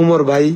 উমর ভাই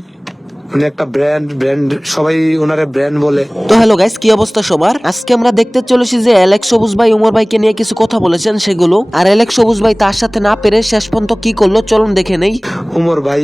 উনি একটা ব্র্যান্ড ব্র্যান্ড সবাই ওনারে ব্র্যান্ড বলে। তো হ্যালো গাইস কি অবস্থা সবার? আজকে আমরা দেখতে চলেছি যে অ্যালেক্স সবুজ ভাই উমর ভাইকে নিয়ে কিছু কথা বলেছেন সেগুলো। আর অ্যালেক্স সবুজ ভাই তার সাথে না পেরে শেষ পর্যন্ত কি করল চলুন দেখে নেই। উমর ভাই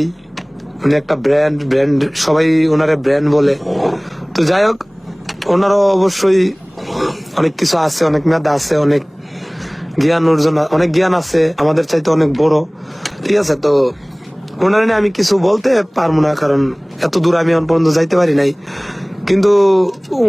উনি একটা ব্র্যান্ড ব্র্যান্ড সবাই ওনারে ব্র্যান্ড বলে। তো যাই হোক ওনারও অবশ্যই অনেক কিছু আছে অনেক মেধা আছে অনেক জ্ঞান অর্জন অনেক জ্ঞান আছে আমাদের চাইতে অনেক বড়। ঠিক আছে তো ওনারে আমি কিছু বলতে পারব না, কারণ এত দূর আমি এখন পর্যন্ত যাইতে পারি নাই। কিন্তু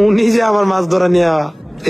উনি যে আমার মাছ ধরা নিয়ে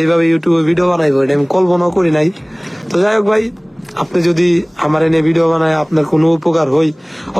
এইভাবে ইউটিউবে ভিডিও বানাইবো, এটা আমি কল্পনাও করি নাই। তো যাই হোক ভাই, আপনি যদি আমার এনে ভিডিও বানায় আপনার কোনো উপকার হই,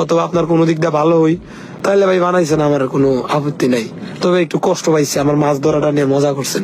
অথবা আপনার কোনো দিকটা ভালো হই তাহলে ভাই বানাইছেন, আমার কোনো আপত্তি নাই। তবে একটু কষ্ট পাইছি, আমার মাছ ধরাটা নিয়ে মজা করছেন,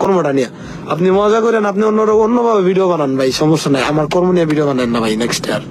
কর্মটা নিয়ে। আপনি মজা করেন, আপনি অন্য অন্যভাবে ভিডিও বানান ভাই, সমস্যা নাই। আমার কর্ম নিয়ে ভিডিও বানান না ভাই নেক্সট ইয়ার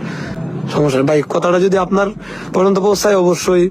সমস্যা ভাই, কথাটা যদি আপনার পর্যন্ত পৌঁছায়, অবশ্যই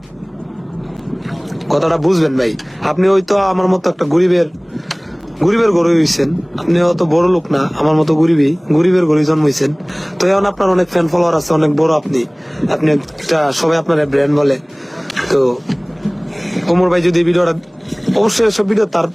কথাটা বুঝবেন ভাই। আপনি হয়তো আমার মতো একটা গরিবের গরিবের ঘরে হইছেন। আপনি অত বড় লোক না, আমার মতো গরিবই গরিবের ঘরে জন্মাইছেন। তো এখন আপনার অনেক ফ্যান ফলোয়ার আছে, অনেক বড় আপনি। আপনি একটা, সবাই আপনার ব্র্যান্ড বলে। তো ওমর ভাই যদি ভিডিওটা, অবশ্যই এসব ভিডিও তার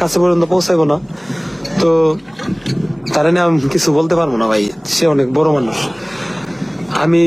কাছে পর্যন্ত পৌঁছাইবো না। তো তার আমি কিছু বলতে পারব না ভাই, সে অনেক বড় মানুষ। আমি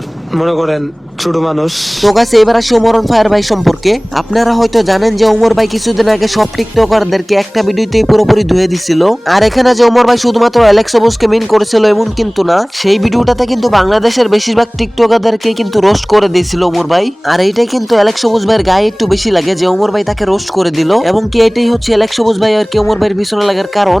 মনে করেন ছোট মানুষ। তো গাছ এবার আসি ওমরন ফায়ার ভাই সম্পর্কে। আপনারা হয়তো জানেন যে ওমর ভাই কিছুদিন আগে সব টিকটকারদেরকে একটা ভিডিওতেই পুরোপুরি ধুয়ে দিছিল। আর এখানে যে ওমর ভাই শুধুমাত্র অ্যালেক্স সবুজকে মিন করেছিল এমন কিন্তু না, সেই ভিডিওটাতে কিন্তু বাংলাদেশের বেশিরভাগ টিকটকারদেরকে কিন্তু রোস্ট করে দিয়েছিল ওমর ভাই। আর এইটাই কিন্তু অ্যালেক্স সবুজ ভাইয়ের গায়ে একটু বেশি লাগে যে ওমর ভাই তাকে রোস্ট করে দিল। এবং কি এটাই হচ্ছে অ্যালেক্স সবুজ ভাই আর কি ওমর ভাইয়ের পিছনে লাগার কারণ।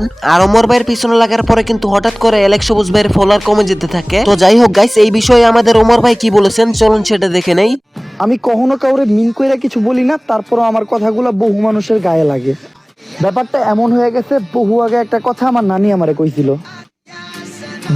আর ওমর ভাইয়ের পিছনে লাগার পরে কিন্তু হঠাৎ করে অ্যালেক্স সবুজ ভাইয়ের ফলোয়ার কমে যেতে থাকে। তো যাই হোক গাইস এই বিষয়ে আমাদের ওমর ভাই কি বলেছেন, চলুন সেটা দেখে নেই। আমি কখনো কাউরে মিন কইরা কিছু বলি না তারপরও আমার কথাগুলো বহু মানুষের গায়ে লাগে। ব্যাপারটা এমন হয়ে গেছে বহু আগে একটা কথা আমার নানি আমারে কইছিল।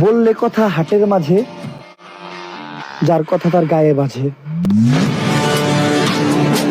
বললে কথা হাটের মাঝে যার কথা তার গায়ে বাজে।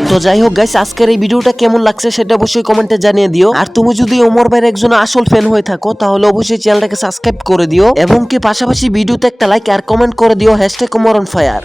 তো যাই হোক গাইস আজকের এই ভিডিওটা কেমন লাগছে সেটা অবশ্যই কমেন্টে জানিয়ে দিও। আর তুমি যদি ওমর ভাইয়ের একজন আসল ফ্যান হয়ে থাকো তাহলে অবশ্যই চ্যানেলটাকে সাবস্ক্রাইব করে দিও। এবং কি পাশাপাশি ভিডিওতে একটা লাইক আর কমেন্ট করে দিও হ্যাশট্যাগ ওমর অন ফায়ার